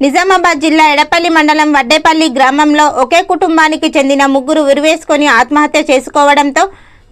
నిజామాబాద్ జిల్లా ఎడపల్లి మండలం వడ్డేపల్లి గ్రామంలో ఒకే కుటుంబానికి చెందిన ముగ్గురు ఉరివేసుకొని ఆత్మహత్య చేసుకోవడంతో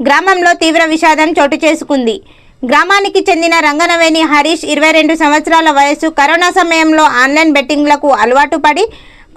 గ్రామంలో తీవ్ర విషాదం చోటు చేసుకుంది. గ్రామానికి చెందిన రంగనవేణి హరీష్ ఇరవై రెండు సంవత్సరాల వయసు కరోనా సమయంలో ఆన్లైన్ బెట్టింగ్లకు అలవాటు పడి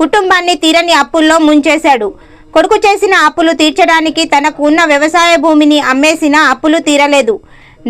కుటుంబాన్ని తీరని అప్పుల్లో ముంచేశాడు. కొడుకు చేసిన అప్పులు తీర్చడానికి తనకు ఉన్న వ్యవసాయ భూమిని అమ్మేసినా అప్పులు తీరలేదు.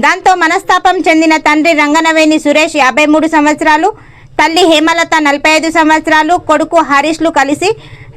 దాంతో మనస్తాపం చెందిన తండ్రి రంగనవేణి సురేష్ యాభై మూడు సంవత్సరాలు తల్లి హేమలత నలభై ఐదు సంవత్సరాలు కొడుకు హరీష్లు కలిసి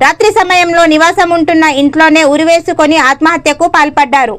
రాత్రి సమయంలో నివాసం ఉంటున్న ఇంట్లోనే ఉరివేసుకొని ఆత్మహత్యకు పాల్పడ్డారు.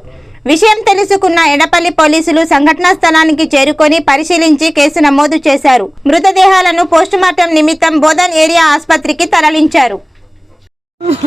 విషయం తెలుసుకున్న ఎడపల్లి పోలీసులు సంఘటనా స్థలానికి చేరుకొని పరిశీలించి కేసు నమోదు చేశారు. మృతదేహాలను పోస్టుమార్టం నిమిత్తం బోధన్ ఏరియా ఆసుపత్రికి తరలించారు.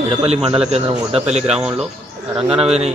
ఎడపల్లి మండల కేంద్రం ఒడ్డపల్లి గ్రామంలో రంగనవేణి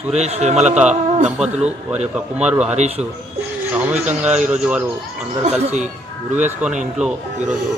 సురేష్ హేమలత దంపతులు వారి యొక్క కుమారుడు హరీష్ సామూహికంగా ఈరోజు వారు అందరూ కలిసి గురువేసుకొని ఇంట్లో ఈరోజు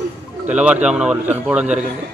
తెల్లవారుజామున వాళ్ళు చనిపోవడం జరిగింది.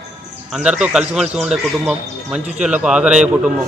అందరితో కలిసిమెలిసి ఉండే కుటుంబం మంచి చెల్లకు హాజరయ్యే కుటుంబం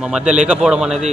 మా మధ్య లేకపోవడం అనేది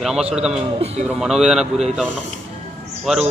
గ్రామస్తుడిగా మేము తీవ్ర మనోవేదనకు గురి అవుతా ఉన్నాం. వారు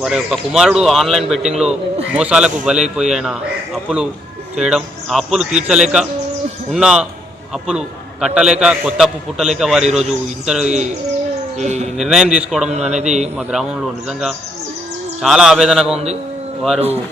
వారి యొక్క కుమారుడు ఆన్లైన్ బెట్టింగ్లో మోసాలకు బలైపోయి ఆయన అప్పులు చేయడం ఆ అప్పులు తీర్చలేక ఉన్న అప్పులు కట్టలేక కొత్త అప్పు పుట్టలేక వారు ఈరోజు ఇంత ఈ- నిర్ణయం తీసుకోవడం అనేది మా గ్రామంలో నిజంగా చాలా ఆవేదనగా ఉంది. వారు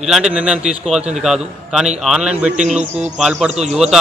ఇలాంటి నిర్ణయం తీసుకోవాల్సింది కాదు. కానీ ఆన్లైన్ బెట్టింగ్లకు పాల్పడుతూ యువత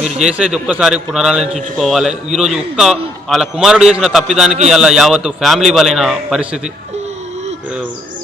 మీరు చేసేది ఒక్కసారి పునరాలోచించుకోవాలి. ఈరోజు ఒక్క వాళ్ళ కుమారుడు చేసిన తప్పిదానికి ఇలా యావత్తు ఫ్యామిలీ బలైన పరిస్థితి.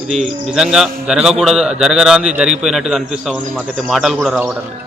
ఇది నిజంగా జరగకూడదు జరగరాంది జరిగిపోయినట్టుగా అనిపిస్తూ ఉంది. మాకైతే మాటలు కూడా రావడం లేదు.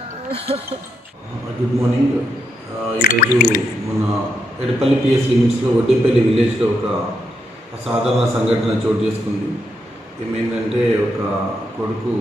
Good morning. ఈరోజు మన ఎడపల్లి పిఎస్ లిమిట్స్లో వడ్డేపల్లి విలేజ్లో ఒక సాధారణ సంఘటన చోటు చేసుకుంది. ఏమైందంటే ఒక కొడుకు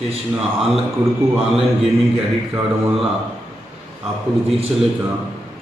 చేసిన ఆన్లైన్ కొడుకు ఆన్లైన్ గేమింగ్కి అడిక్ట్ కావడం వల్ల అప్పులు తీర్చలేక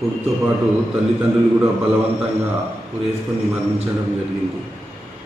కొడుకుతో పాటు తల్లిదండ్రులు కూడా బలవంతంగా ఉరేసుకొని మరణించడం జరిగింది.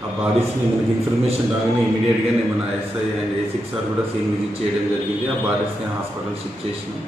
ఆ బాడీస్ని మనకి ఇన్ఫర్మేషన్ రాగానే ఇమీడియట్గానే మన SI and A six R కూడా సీన్ విజిట్ చేయడం జరిగింది. ఆ బాడీస్ని హాస్పిటల్ షిఫ్ట్ చేసినాం.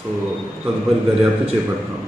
సో తదుపరి దర్యాప్తు చేపడతాం.